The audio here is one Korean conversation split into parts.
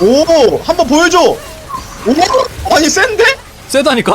오 한번 보여줘 오 아니 센데 세다니까?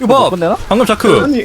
이거 봐 끝내나? 방금 자크 아니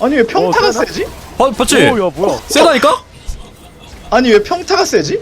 아니 왜 평타가 어? 세지 봐, 봤지? 오, 야, 뭐야. 세다니까? 아니 왜 평타가 세지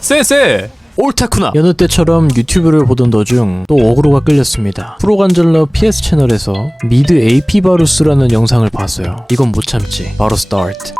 쎄쎄 옳다쿠나 여느 때처럼 유튜브를 보던 도중 또 어그로가 끌렸습니다 프로간절러 PS 채널에서 미드 AP 바루스라는 영상을 봤어요 이건 못 참지 바로 스타트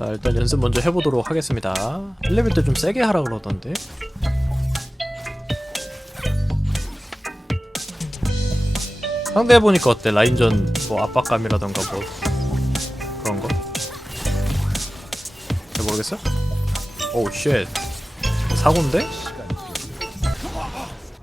자, 일단 연습 먼저 해보도록 하겠습니다 1레벨 때 좀 세게 하라 그러던데 상대해보니까 어때? 라인전 뭐 압박감이라던가 뭐 그런 거? 잘 모르겠어? 오우 쉣 사고인데?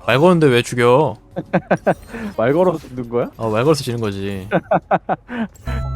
말 거는데 왜 죽여? 말 걸어서 듣는 거야? 어, 말 걸어서 지는 거지.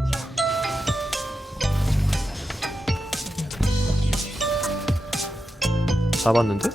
잡았는데?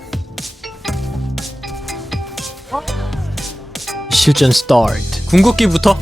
실전 스타트. 궁극기부터.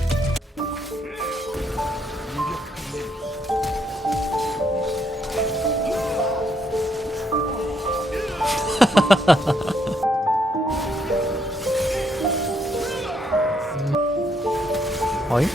어잉?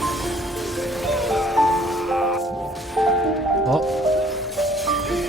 어?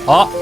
아!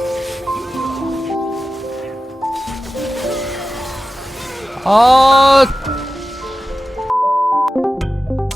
아!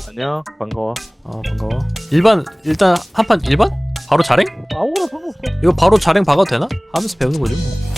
안녕, 반가워. 아 반가워 일반 일단 한 판 일반? 바로 자랭? 아무거나 상관없어. 이거 바로 자랭 박아도 되나? 하면서 배우는 거지 뭐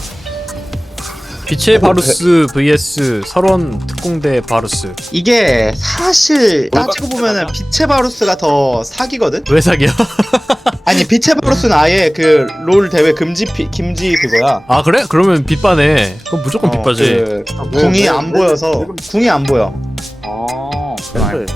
빛의 바루스 vs 설원 특공대 바루스. 이게 사실 따지고 보면은 빛의 바루스가 더 사기거든? 왜 사기야? 아니 빛의 바루스는 아예 그 롤 대회 금지 피, 금지 그거야. 아 그래? 그러면 빛바네. 그럼 무조건 어, 빛바지. 그 궁이 왜, 안 왜, 보여서 궁이 안 보여. 아, 근데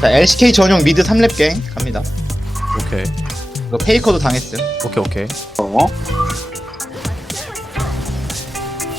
자 LCK 전용 미드 3렙 갱 갑니다. 오케이 이거 페이커도 당했음. 오케이 오케이. 어?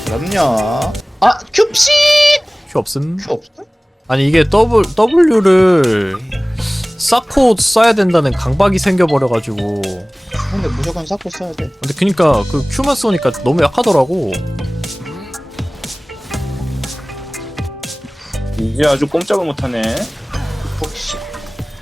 그럼요. 아 큐피 큐 없음? 큐 없어? 아니 이게 W, W를 쌓고 써야 된다는 강박이 생겨버려가지고. 근데 무조건 쌓고 써야 돼. 근데 그니까 그 Q만 쏘니까 너무 약하더라고. 이제 아주 꼼짝을 못하네. 혹시?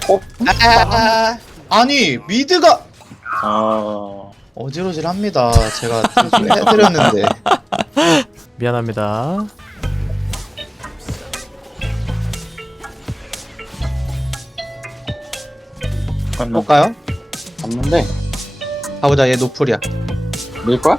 어? 아, 아 니 미드가 아, 어지러질합니다 제가 좀 해드렸는데 미안합니다 잠깐만. 볼까요? 봤는데 가보자 얘 노플이야 밀 거야?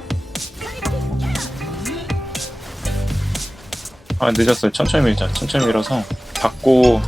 아 늦었어요. 천천히 밀자. 천천히 밀어서 받고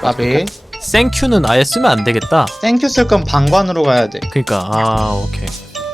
까비 생큐는 아예 쓰면 안 되겠다. 땡큐 쓸 건 방관으로 가야 돼. 그니까 아 오케이.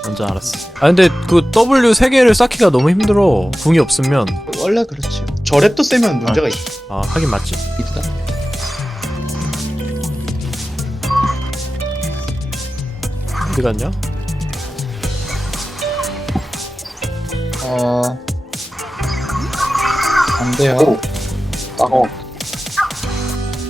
먼저 알았어. 아 근데 그 W 3개를 쌓기가 너무 힘들어. 궁이 없으면. 원래 그렇지. 저랩도 세면 문제가 있어. 아 하긴 맞지. 미드다. 어디 갔냐? 어... 안 돼요. 어.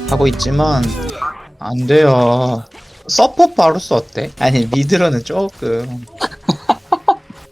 하고 있지만 안 돼요 서포 바루스 어때? 아니 미드로는 조금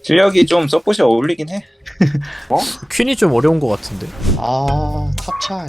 실력이 좀 서폿이 어울리긴 해. 퀸이 좀 어려운 것 같은데 아 탑차이.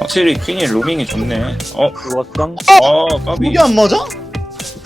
확실히 퀸이 루밍이 좋네. 어, 좋았당. 어, 까비. 이게 안 맞아?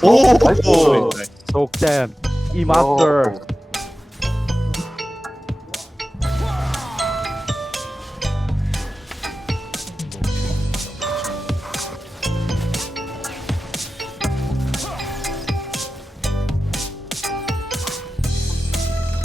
오, 오, 속댐. 이 마스터.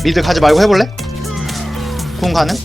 미드 가지 말고 해볼래? 궁 가능?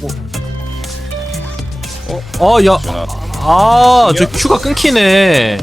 어야 전화. 아, 저 큐가 끊기네.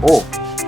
오,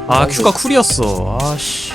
아, 큐가 쿨이었어. 아 씨.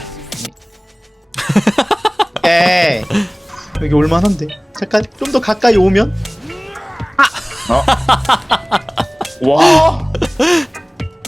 에이 여기 올만한데 잠깐 좀 더 가까이 오면 와,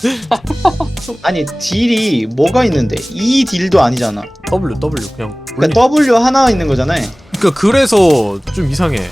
아니 딜이 뭐가 있는데 이 딜도 아니잖아 W W 그냥 그러니까 W 하나 있는 거잖아요 그니까 그래서 좀 이상해.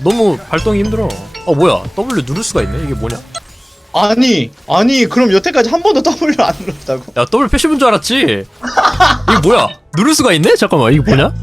너무 발동이 힘들어. 어 뭐야? W 누를 수가 있네. 이게 뭐냐? 아니 아니 그럼 여태까지 한 번도 W를 안 눌렀다고? 야 W 패시브인 줄 알았지. 이게 뭐야? 누를 수가 있네? 잠깐만 이게 뭐냐?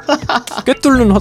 꿰뚫는 화...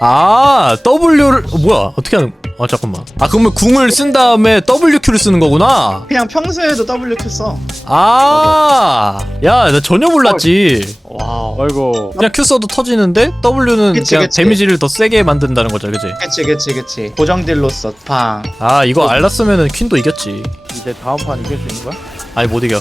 아 W를 어, 뭐야? 어떻게 하는? 아 잠깐만. 아 그러면 궁을 쓴 다음에 WQ를 쓰는 거구나. 그냥 평소에도 W 켰어 아, 야, 나 전혀 몰랐지. 와우 아이고. 그냥 Q 써도 터지는데 W는 그치, 그냥 그치. 데미지를 더 세게 만든다는 거죠, 그지? 그치 그치 그치 고정 딜로써 팡 아, 이거 알았으면은 퀸도 이겼지. 이제 다음 판 이길 수 있는 거야? 아니 못 이겨.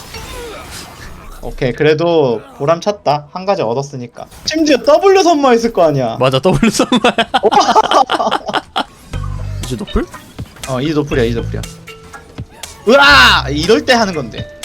오케이 그래도 보람 찼다 한 가지 얻었으니까 심지어 W 선마했을 거 아니야 맞아, W 썸마 야. 이제 노플? 어 이제 노플이야 이제 노플이야 으아 이럴 때 하는 건데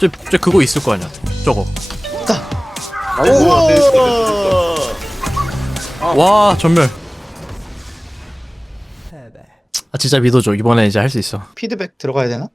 쟤, 쟤 그거 있을 거 아니야. 저거. 와, 전멸. 아, 진짜 믿어줘. 이번에 이제 할 수 있어. 피드백 들어가야 되나?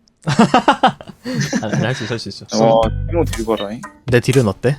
아니, 할수 있어, 할 수 있어. 어 이모 들고 와라 내 딜은 어때?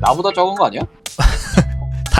나보다 적은 거 아니야?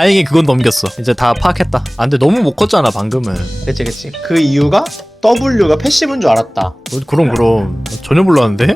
다행히 그건 넘겼어. 이제 다 파악했다. 아, 근데 너무 못 컸잖아, 방금은. 그치 그치. 그 이유가 W가 패시브인 줄 알았다. 어, 그럼 그럼. 전혀 몰랐는데?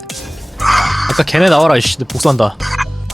아까 걔네 나와라 이씨 복수한다.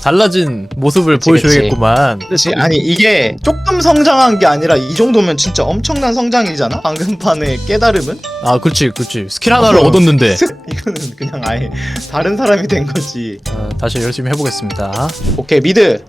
달라진 모습을 그치, 보여줘야겠구만. 그치 아니 이게 조금 성장한 게 아니라 이 정도면 진짜 엄청난 성장이잖아? 방금 판의 깨달음은? 아 그렇지 그렇지. 스킬 하나를 어. 얻었는데. 이거는 그냥 아예 다른 사람이 된 거지. 어, 다시 열심히 해보겠습니다. 오케이 미드.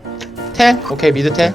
텔 오케이 미드 텔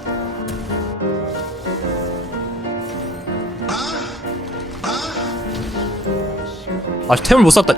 아 템을 못 샀다.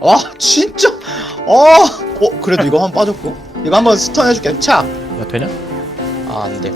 와 진짜? 어, 어 그래도 이거 한 번 빠졌고. 이거 한번 스턴 해줄게. 차아 야 되냐? 안돼.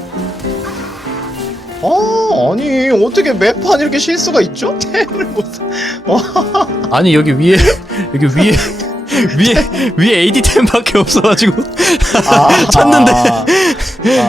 어 아니 어떻게 매판 이렇게 실수가 있죠? 템을 못 사. 아니 여기 위에 여기 위에 위에 위에 AD 템밖에 없어가지고. 아, 찾는데. 아,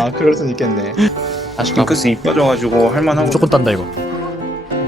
아 그럴 순 있겠네. 다시 가 핑크스 이뻐져가지고 할만하고. 무조건 딴다 이거.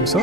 있어?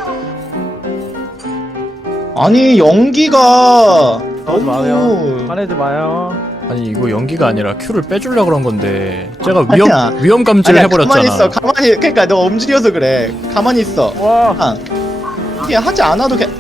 아니 연기가 하지 마세요. 너무 화내지 마요. 아니 이거 연기가 아니라 Q를 빼주려 그런 건데 제가 아니야. 위험 위험 감지를 아니야, 해버렸잖아. 가만히 있어. 가만히 그러니까 너 움직여서 그래. 가만히 있어. 와. 아, 이게 하지 않아도 괜-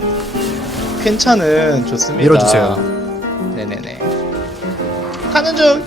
괜찮은 좋습니다. 밀어주세요. 네네네. 가는 중.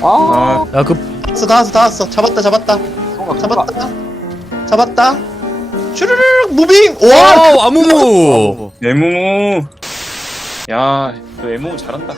아, 야그 다 왔어 다 왔어 다 왔어. 잡았다 잡았다. 성각. 잡았다. 잡았다. 슈르르륵 무빙! 와! 와우 아무무 에무무 야너 에무무 잘한다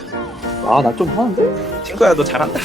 아, 나 좀 하는데? 팅거야 너 잘한다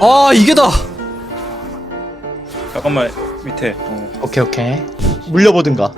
아 이게 다 잠깐만 밑에 어. 오케이 오케이 물려보든가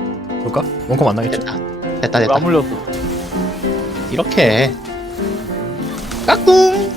볼까? 원컴 안 나겠지? 됐다 됐다 왜 됐다 안 물렸어? 이렇게 까꿍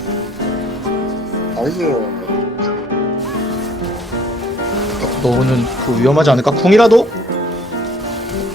나이스. 너는 그 위험하지 않을까? 궁이라도?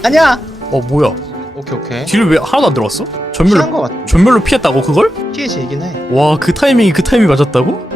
아니야 어 뭐야 오케이 오케이 딜왜 하나도 안 들어갔어? 피한 전멸로 거 같아 전멸로 피했다고 그걸? 피해지긴 해 와 그 타이밍이 그 타이밍 맞았다고?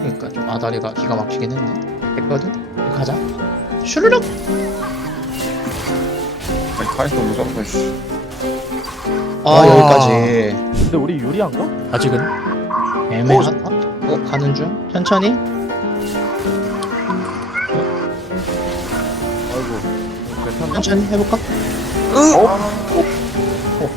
그러니까 좀 아다리가 기가 막히긴 했네 됐거든? 가자 슈르륵 아니 카이스트 무섭고 씨. 아 와. 여기까지 근데 우리 유리한가? 아직은 애매하다 어 가는 중 천천히 천천히 해볼까? 어?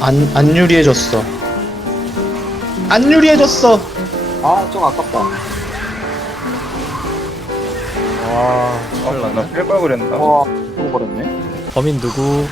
안, 안 유리해졌어 안 유리해졌어 아, 좀 아깝다. 와. 아, 나뺄걸 그랬나? 와, 죽어버렸네. 범인 누구?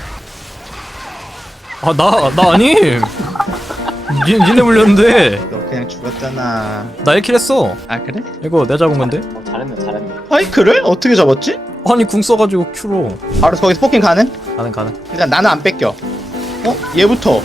아 나 나 아니 니, 니네 물렸는데 너 그냥 죽었잖아 나 1킬 했어 아 그래? 이거 내 잡은 건데? 어, 잘했네, 잘했네. 파이크를? 어떻게 잡았지? 아니 궁 써가지고 Q로. 바로 거기서 포킹 가능? 가는 가는 일단 나는 안 뺏겨. 어? 얘부터.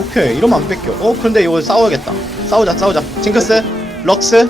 오케이 이러면 안 뺏겨. 어 근데 이거 싸워야겠다. 싸우자 싸우자. 징크스? 럭스?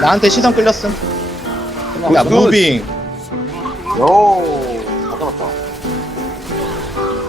나한테 시선 끌렸음. 야 끝났어. 무빙. 요, 다 잡았다.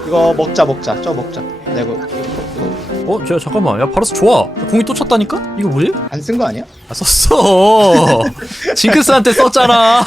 이거 먹자 먹자 저 먹자 내가 이거, 어, 저 잠깐만. 야, 바로스 좋아. 공이 또 쳤다니까? 이거 뭐지? 안 쓴 거 아니야? 아, 썼어. 징크스한테 썼잖아.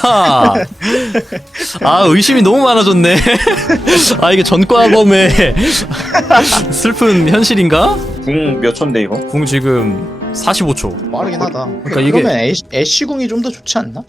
아, 의심이 너무 많아졌네. 아, 이게 전과범의 슬픈 현실인가? 궁몇 초인데 이거? 궁 지금 45초. 빠르긴 하다. 그러니까 이게- 그러면 애쉬, 애쉬궁이 좀 더 좋지 않나?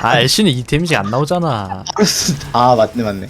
아, 애쉬는 이 데미지 안 나오잖아. 아 맞네 맞네.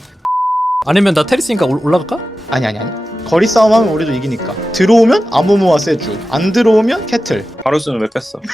아니면 나 테리스니까 올- 올라갈까? 아니 아니 아니. 거리 싸움하면 우리도 이기니까. 들어오면 아무무와 세주. 안 들어오면 캐틀. 바루스는 왜 뺐어?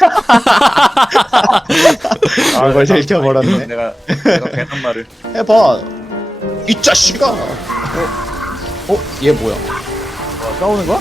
아, 이걸 들켜버렸네. 내가 내가 배는 말을 해봐. 이 자식아. 어? 어? 얘 뭐야? 어, 싸우는 거야?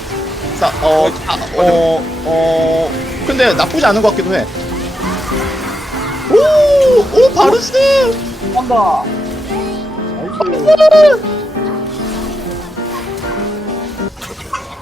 싸, 어, 아, 어, 어. 근데 나쁘지 않은 것 같기도 해. 오, 오 바루스. 한다.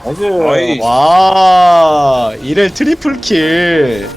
나이스. 와, 이를 트리플 킬.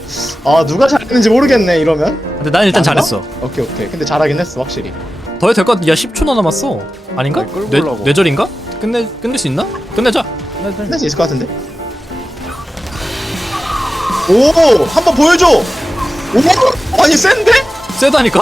아 누가 잘했는지 모르겠네 이러면. 근데 난 일단? 잘했어. 오케이 오케이. 근데 잘하긴 했어 확실히. 더 해도 될것 같아. 야, 10초나 남았어. 아닌가? 아니, 뇌, 올라고. 뇌절인가? 끝내, 끝낼 수 있나? 끝내자. 끝낼 수 있을 것 같은데. 오, 한번 보여줘. 오, 아니 센데? 세다니까?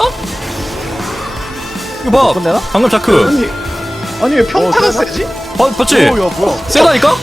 이거 봐. 끝내나? 방금 자크. 아니, 아니 왜 평타가 어? 세지? 봐, 봤지? 오, 야, 뭐야? 세다니까?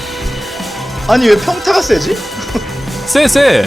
아니 왜 평타가 세지? 세, 세.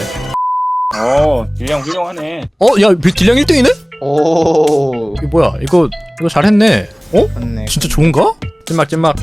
어 딜량 훌륭하네 어, 야, 딜량 1등이네? 오, 이거 뭐야? 이거, 이거 잘했네. 어? 맞네. 진짜 좋은가? 찐막, 찐막.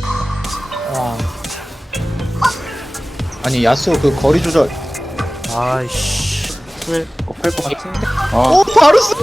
와. 아니 야수 그 거리 조절. 아이씨. 꼽힐 것 같은데 오 바루스.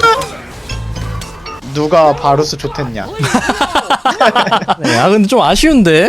누가 바루스 좋댔냐? 야, 근데 좀 아쉬운데?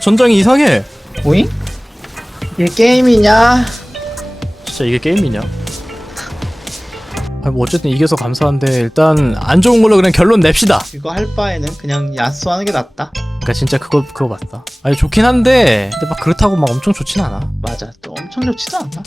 전장이 이상해. 오잉? 이게 게임이냐? 진짜 이게 게임이냐? 아, 뭐 어쨌든 이겨서 감사한데 일단 안 좋은 걸로 그냥 결론 냅시다. 이거 할 바에는 그냥 야수 하는 게 낫다. 그러니까 진짜 그거 그거 맞다. 아니 좋긴 한데 근데 막 그렇다고 막 엄청 좋진 않아. 맞아, 또 엄청 좋지도 않나?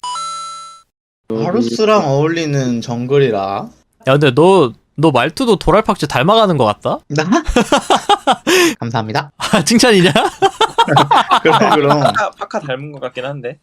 바루스랑 어울리는 정글이라. 야 근데 너 너 말투도 도랄팍지 닮아가는 것 같다? 나? 감사합니다. 아, 칭찬이냐? 그럼 그럼. 파카 파카 닮은 것 같긴 한데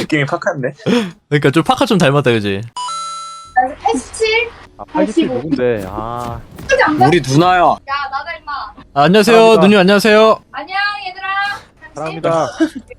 느낌이 파카인데 그러니까 좀 파카 좀 닮았다 그지? 87? 아, 87 누군데? 아, 우리 누나야. 야 임마 아, 안녕하세요. 누님 안녕하세요. 안녕 얘들아 사랑합니다.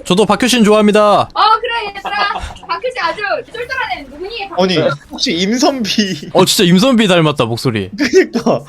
저도 박효신 좋아합니다. 어 그래 얘들아 박효씨 아주 쫄쫄한 애 누구니? 아니 혹시 임선비? 어 진짜 임선비 닮았다 목소리. 그니까.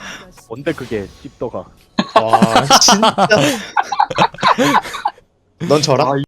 뭔데 그게 씹더가. 와 진짜. 넌 저랑?